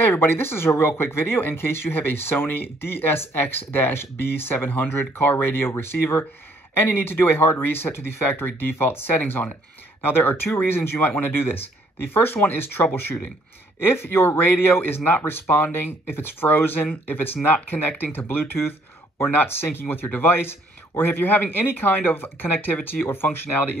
Hey everybody, this is a real quick video in case you have a Sony DSX-B700 car radio receiver and you need to do a hard reset to the factory default settings on it. Now there are two reasons you might want to do this. The first one is troubleshooting. If your radio is not responding, if it's frozen, if it's not connecting to Bluetooth or not syncing with your device, or if you're having any kind of connectivity or functionality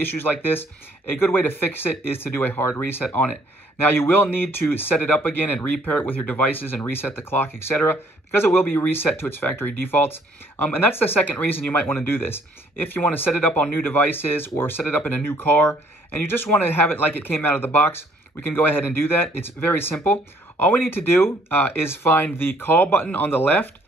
issues like this, a good way to fix it is to do a hard reset on it. Now you will need to set it up again and repair it with your devices and reset the clock, etc. because it will be reset to its factory defaults. Um, and that's the second reason you might want to do this. If you want to set it up on new devices or set it up in a new car and you just want to have it like it came out of the box, we can go ahead and do that. It's very simple. All we need to do uh, is find the call button on the left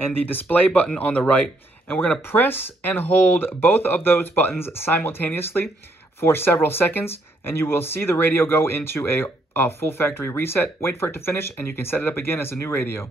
and the display button on the right. And we're going to press and hold both of those buttons simultaneously for several seconds. And you will see the radio go into a uh, full factory reset. Wait for it to finish and you can set it up again as a new radio.